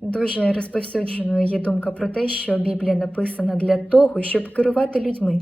Дуже розповсюдженою є думка про те, що Біблія написана для того, щоб керувати людьми,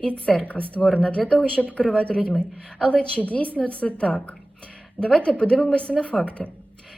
і церква створена для того, щоб керувати людьми. Але чи дійсно це так? Давайте подивимося на факти.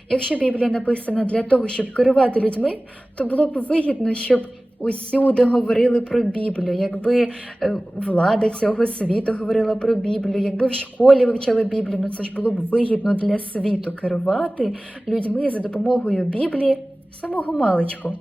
Якщо Біблія написана для того, щоб керувати людьми, то було б вигідно, щоб усюди говорили про Біблію, якби е, влада цього світу говорила про Біблію, якби в школі вивчали Біблію, ну це ж було б вигідно для світу керувати людьми за допомогою Біблії самого маличку.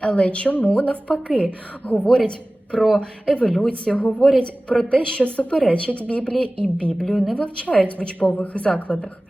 Але чому навпаки говорять про еволюцію, говорять про те, що суперечить Біблії, і Біблію не вивчають в учбових закладах?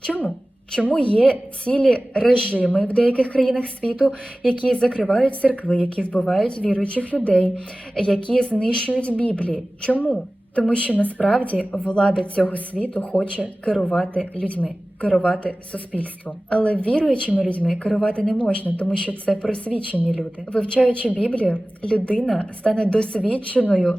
Чому? Чому є цілі режими в деяких країнах світу, які закривають церкви, які вбивають віруючих людей, які знищують Біблії? Чому? Тому що насправді влада цього світу хоче керувати людьми, керувати суспільством. Але віруючими людьми керувати не можна, тому що це просвічені люди. Вивчаючи Біблію, людина стане досвідченою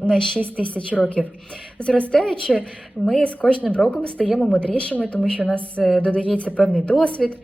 на 6 тисяч років. Зростаючи, ми з кожним роком стаємо мудрішими, тому що у нас е, додається певний досвід.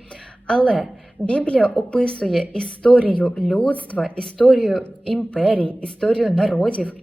Але Біблія описує історію людства, історію імперій, історію народів,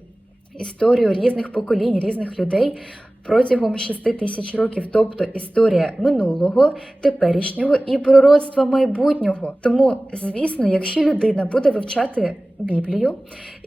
історію різних поколінь, різних людей протягом 6 тисяч років, тобто історія минулого, теперішнього і пророцтва майбутнього. Тому, звісно, якщо людина буде вивчати Біблію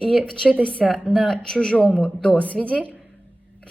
і вчитися на чужому досвіді.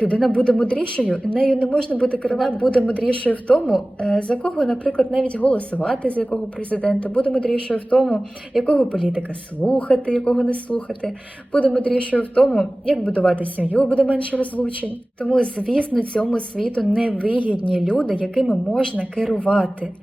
Людина буде мудрішою, і нею не можна бути керувати. Буде мудрішою в тому, е, за кого, наприклад, навіть голосувати, за якого президента, буде мудрішою в тому, якого політика слухати, якого не слухати, буде мудрішою в тому, як будувати сім'ю, буде менше розлучень. Тому, звісно, цьому світу невигідні люди, якими можна керувати.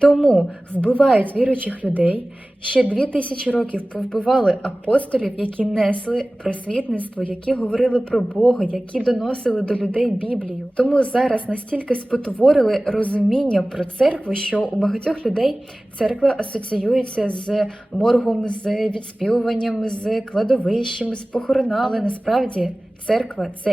Тому вбивають віруючих людей. Ще дві тисячі років повбивали апостолів, які несли просвітництво, які говорили про Бога, які доносили до людей Біблію. Тому зараз настільки спотворили розуміння про церкву, що у багатьох людей церква асоціюється з моргом, з відспівуванням, з кладовищем, з похоронами. Але насправді церква це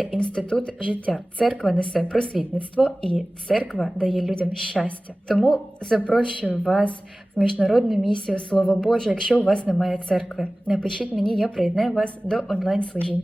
інститут життя. Церква несе просвітництво і церква дає людям щастя. Тому запрошую вас в міжнародну місію Слово Боже, якщо у вас немає церкви. Напишіть мені, я приєднаю вас до онлайн служінь.